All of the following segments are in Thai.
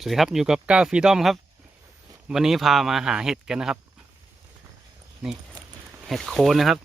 สวัสดีครับอยู่กับก้าวฟรีดอมครับ วันนี้พามาหาเห็ดกันนะครับ นี่เห็ดโคนนะครับ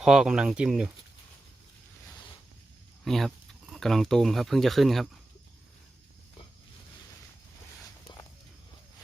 พ่อกำลังจิ้มอยู่ นี่ครับกำลังตูมครับ เพิ่งจะขึ้นครับ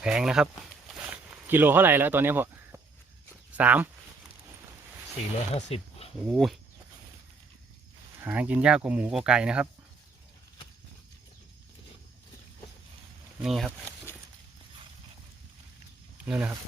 แพงนะครับ กิโลเท่าไหร่แล้วตอนนี้พ่อสามสี่ร้อยห้าสิบโอ้ยหากินยากกว่าหมูกว่าไก่นะครับ นี่ครับนี่นนะครับ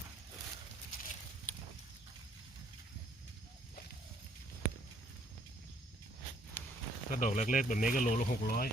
ถ้าดอกเล็กๆแบบนี้ก็โลละหกร้อย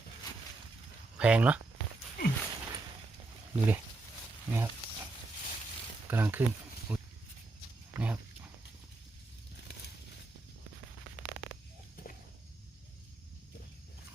แพงเนาะดูดินี่ครับกำลังขึ้นอุ๊ยนี่ครับ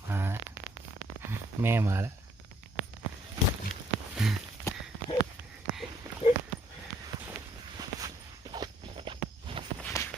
มาแล้วแม่มาแล้ว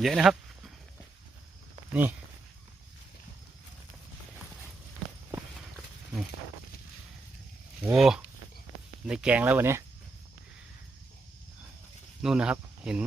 เยอะนะครับ นี่นี่โอ้ได้แกงแล้ววันนี้นู่นนะครับ เห็น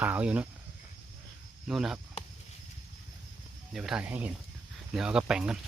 ขาวๆอยู่นู่นนู่นนะครับ เดี๋ยวไปถ่ายให้เห็น เดี๋ยวเอากระแป้งกัน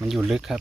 มันอยู่ลึกครับ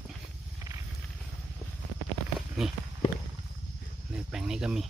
นี่ในแปลงนี้ก็มี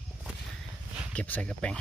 เก็บใส่กระแปง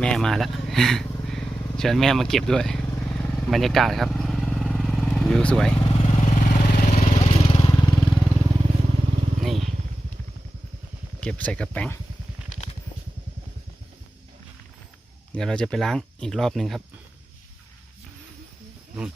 แม่มาแล้วเชิญแม่มาเก็บด้วย บรรยากาศครับ วิวสวย นี่ เก็บใส่กระแปงเดี๋ยวเราจะไปล้างอีกรอบหนึ่งครับนู่น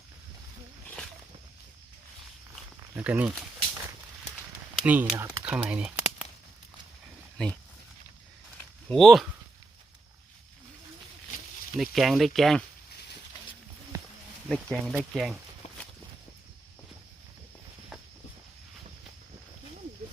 แล้วก็นี่ นี่นะครับ ข้างในนี่ นี่โอ้ได้แกงได้แกง ได้แกงได้แกง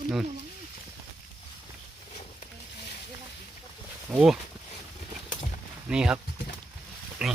นู่นโอ้นี่ครับ นี่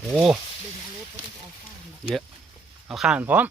โอ้เยอะ เอาข้านพร้อม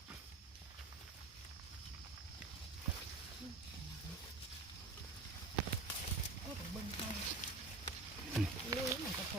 โ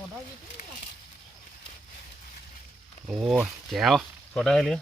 อ้แจ๋วพอได้เลย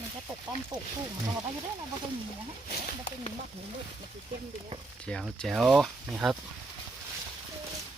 มันจะตกต้อมตกถูกมันก็ได้อยู่ได้เราไม่ต้องมีนะฮะมันเป็นมีมากหรือมืดมันจะเต็มอยู่เนี่ยแจ๋วแจ๋วนี่ครับ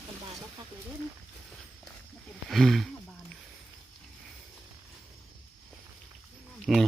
มันบานแล้วคักเลยเด้นมันเป็นอืมห้าบานนี่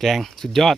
แกงสุดยอด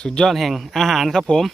สุดยอดแห่งอาหารครับผม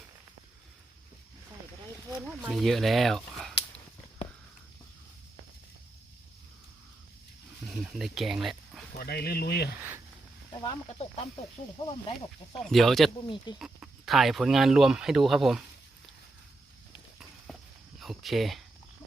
ใส่ก็ได้เพิ่มเข้ามามีเยอะแล้วอืม ได้แกงแหละพอได้เรื่อยลุยๆอะแต่ว่ามันก็ตกต้อมตกสูงเพราะว่ามันได้ดอกกระส่งเดี๋ยวจะบ่มีติถ่ายผลงานรวมให้ดูครับผม โอเค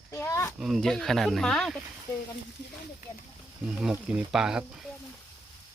เตี้ยว่ามันเยอะขนาดไหนขึ้มาก็เจอกันที่บ้านเด็กเรียนอืมหมกอยู่ในป่าครับ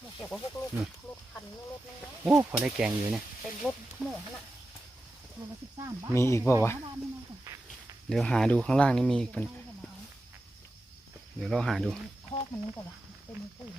หมกเกี่ยวกับพวกลูกอืมลูกคันลูกน้อยโอ้พอได้แกงอยู่เนี่ยๆเป็นรถหมูขนาดมันละสิบสามบาทมีอีกเปล่าวะบ้นนี่นะจ๊ะเดี๋ยวหาดูข้างล่างนี่มีอีกปะเนี่ยเดี๋ยวเราหาดูคอกมันนี่ก่อนวะเป็นปุ๋ย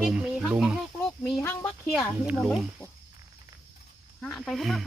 ลุมมีทั้งลุมลูกลูกมีทั้งบักเขียอืมนี่หมดลุเลมยหาอันไปพุ่นนะ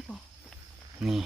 นี่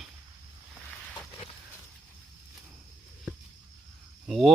โอ้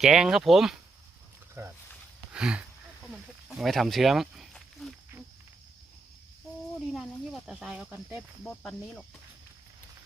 แกงครับผมขาดเอามันทุกเอาไว้ทำเชื้อมั้งโอ้ดีนานนะที่ว่าแต่ใส่เอากันเต็มบดปันนี้หรอก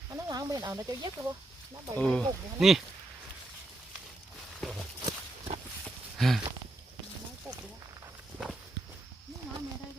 อันนั้นล้างเป็นเอาแล้วจะเย็บกันบ่น้าใบ เออนี่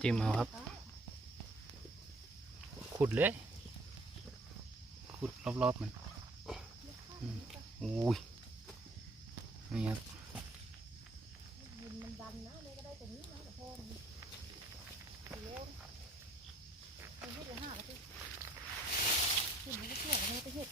จิ้มเอาครับ ขุดเลย ขุดรอบๆมันอืมอุ้ยนี่ครับ ดินมันดันนะเลยก็ได้ตรงนี้นะแต่พอมันเร็วมันเฮ็ดเลยห้าแล้วสิเห็นมันก็เชื่อมันไปเฮ็ด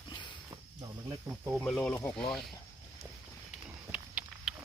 ดอกเล็กๆตูมๆมาโลละหกร้อย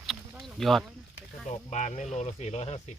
มันก็ได้หลายยอดร้นะไปถ้าขายดอกบานนี่โลละสี่ร้อยห้าสิบ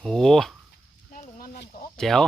โหแม่ลุงนั่นมันก็ออกแจ๋ว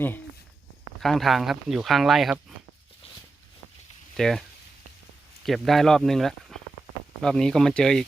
นี่ ข้างทางครับ อยู่ข้างไร่ครับ เจอ เก็บได้รอบนึงแล้ว รอบนี้ก็มาเจออีก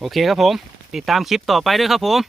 โอเคครับผม ติดตามคลิปต่อไปด้วยครับผม